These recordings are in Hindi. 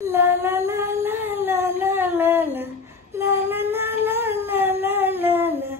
La la la la la la la la la la la la la la la la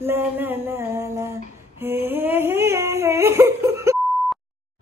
la la la la हे हे हे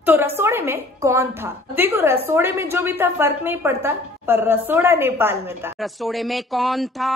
तो रसोड़े में कौन था देखो रसोड़े में जो भी था फ़र्क नहीं पड़ता पर रसोड़ा नेपाल में था रसोड़े में कौन था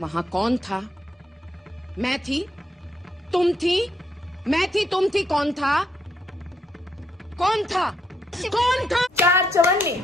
वहाँ कौन था मैं थी तुम थी मैं थी तुम थी कौन था कौन था कौन था चार चवन्नी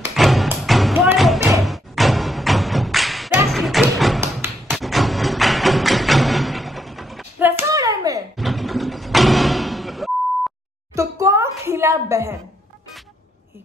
तो को बहन?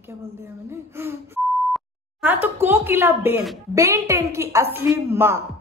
क्या बोल दिया मैंने? हाँ तो को किला बेन। बेन टेन की असली माँ।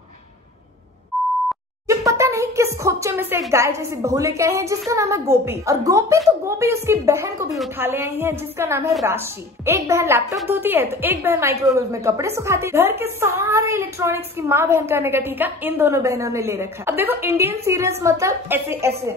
किस खोपचे में से एक गाय जैसी बहू लेके आए हैं, जिसका नाम है गोपी। और गोपी तो गोपी उसकी बहन को भी उठा ले आई है, जिसका नाम है राशि। एक बहन लैपटॉप धोती है तो एक बहन माइक्रोवेव में कपड़े सुखाती है। घर के सारे इलेक्ट्रॉनिक्स की माँ बहन करने का ठीका इन दोनों बहनों ने ले रखा। है अब देखो इंडियन सीरियल्स मतलब ऐसे ऐसे।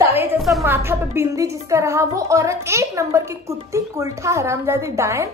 तवे जैसा माथा पे बिंदी जिसका रहा, वो औरत एक नंबर की कुत्ती, कुल्ठा, हरामजादी, डायन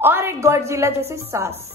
और एक गॉडजिला जैसी सास।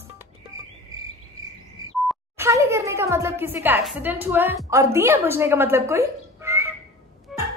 थाली गिरने का मतलब किसी का एक्सीडेंट हुआ है? और दिया बुझने का मतलब कोई?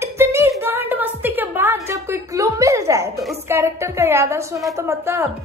इतनी गांड मस्ती के बाद जब कोई क्लू मिल जाए तो उस कैरेक्टर का याददाश्त होना तो मतलब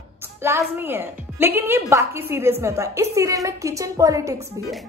लाजमी है। लेकिन ये बाकी सीरियल्स में था। इस सीरियल में किचन पॉलिटिक्स भी है।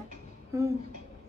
हम्म,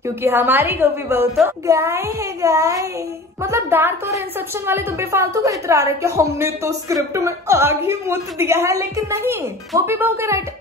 क्योंकि हमारी गोपी बहू तो गाय है गाय। मतलब डार्क और इंसेप्शन वाले तो बेफालतू का इतरा रहे कि हमने तो स्क्रिप्ट में आग ही मुत दिया है लेकिन नहीं। गोपी बहू के राइटर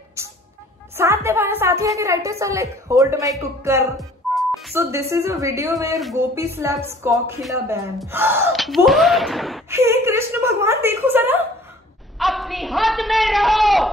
साथ निभाने साथिया के writers are like hold my cooker So this is a video where Gopi slaps Kokila ban. What? हे कृष्ण भगवान देखो जरा अपनी हद में रहो।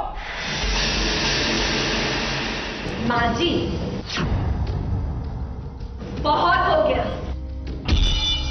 माँ जी बहुत हो गया।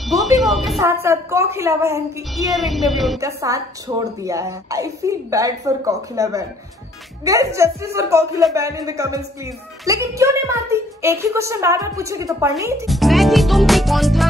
गोपी बहू के साथ साथ कोकिला बहन की ईयर रिंग ने भी उनका साथ छोड़ दिया है। I feel bad for Kokila बहन guys justice for Kokila ben in the comments please लेकिन क्यों नहीं मानती एक ही क्वेश्चन बार बार पूछेगी तो पढ़नी ही थी। मैं थी तुम थी कौन था?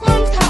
कौन था?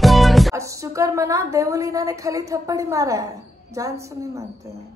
कौन और शुक्र मना देवलीना ने खाली थप्पड़ ही मारा है। जान से नहीं मानते हैं।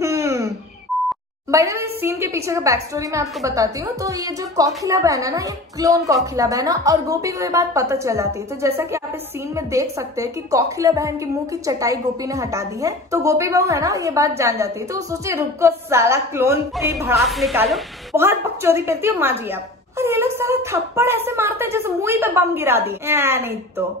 बाय द इस सीन के पीछे का बैक स्टोरी मैं आपको बताती हूँ। तो ये जो कौखिला बहन है ना, ये क्लोन कौखिला बहन है और गोपी को ये बात पता चल है। तो जैसा कि आप इस सीन में देख सकते हैं कि कौखिला बहन के मुँह की चटाई गोपी ने हटा दी है। तो गोपी बहू है ना, ये बात जान जाती है। तो सोचे, रुको साला क्लोन की भड़ास निकालो। बहुत बकचोदी करती है माँ जी आप। और ये लोग सारा थप्पड़ ऐसे मारते हैं जैसे मुँह पे बम गिरा दी। नहीं तो।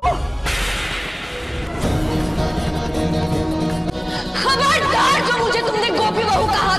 मुझे तुमने गोपी बहू कहा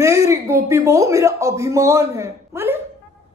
मेरी गोपी बहू मेरा अभिमान है। बोले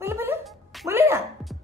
बोले बोले बोले ना।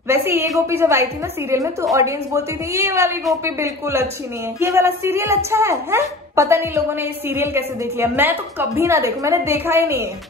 वैसे ये गोपी जब आई थी ना सीरियल में तो ऑडियंस बोलती थी ये वाली गोपी बिल्कुल अच्छी नहीं है। ये वाला सीरियल अच्छा है, है? पता नहीं लोगों ने ये सीरियल कैसे देख लिया। मैं तो कभी ना देखू मैंने देखा ही नहीं है।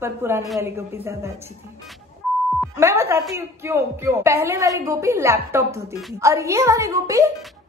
पर पुरानी वाली गोपी ज़्यादा अच्छी थी। मैं बताती हूँ क्यों क्यों। पहले वाली गोपी लैपटॉप धोती थी और ये वाली गोपी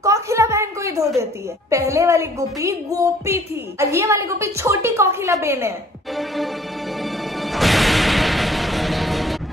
कौखिला बहन को ही धो देती है। पहले वाली गोपी गोपी थी और ये वाली गोपी छोटी कौखिला बहन है।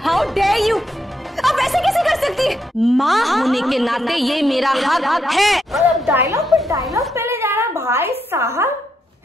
हाउ डे यू अब ऐसे कैसे कर सकती है? माँ होने के नाते ये मेरा हक है। मतलब डायलॉग पर डायलॉग पहले जा रहा भाई साहब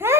है?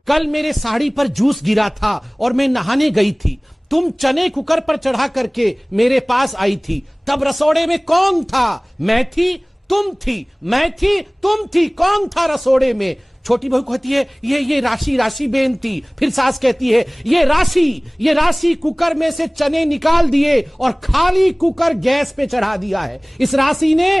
कल मेरे साड़ी पर जूस गिरा था और मैं नहाने गई थी। तुम चने कुकर पर चढ़ा करके मेरे पास आई थी। तब रसोड़े में कौन था? मैं थी तुम थी, मैं थी, तुम थी, कौन था रसोड़े में? छोटी बहू कहती है, ये ये राशि राशि बेन थी। फिर सास कहती है, ये राशि ये राशि कुकर में से चने निकाल दिए और खाली कुकर गैस पे चढ़ा दिया है। इस राशि ने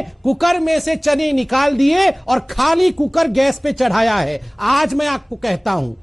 कुकर में से चने निकाल दिए और खाली कुकर गैस पे चढ़ाया है। आज मैं आपको कहता हूँ,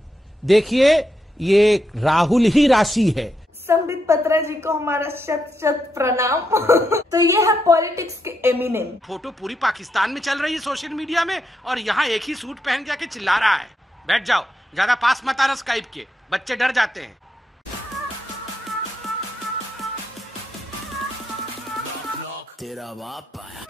देखिए, ये राहुल ही राशि है। संबित पत्रा जी को हमारा शत शत प्रणाम। तो ये है पॉलिटिक्स के एमिनेम फ़ोटो पूरी पाकिस्तान में चल रही है सोशल मीडिया में और यहाँ एक ही सूट पहन के आके चिल्ला रहा है। बैठ जाओ ज़्यादा पास मत आना स्काइप के। बच्चे डर जाते हैं।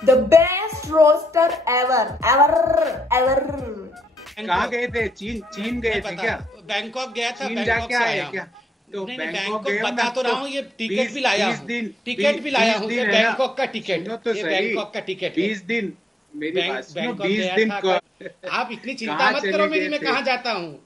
The best roaster ever ever ever कहाँ गए थे? चीन चीन गए थे क्या? बैंकॉक गया था चीन जाके से आए आया। क्या? तो बता तो, तो रहा हूँ ये टिकट भी लाया दिन टिकट भी लाया हूँ बैंकॉक का टिकट बैंकॉक तो का टिकट बीस दिन बीस दिन आप इतनी चिंता मत करो मेरी मैं कहा जाता हूँ?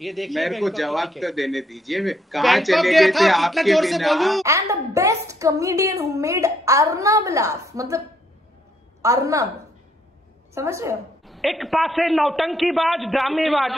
ये देखिए मेरे को जवाब तो देने दीजिए कहाँ चले गए थे आपके and the best comedian who made Arnab laugh मतलब अर्नब समझ रहे हो? एक पासे नौटंकीबाज ड्रामेबाज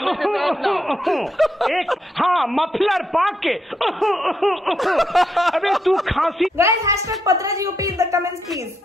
एक हाँ मफलर पाके अबे तू खांसी Guys, hashtag Patraji OP in the comments, please.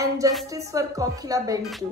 And justice for Kokila Bentu.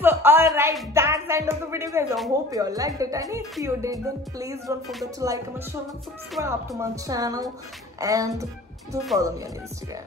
so, alright, that's the end of the video, guys. I hope you all liked it. And if you did, then please don't forget to like, comment, share, and subscribe to my channel. And do follow me on Instagram.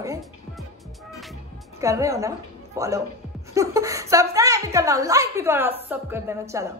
Okay? कर रहे हो ना फॉलो सब्सक्राइब भी करना लाइक भी करना, सब कर देना। चलो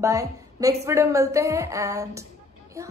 बाय नेक्स्ट वीडियो में मिलते हैं एंड या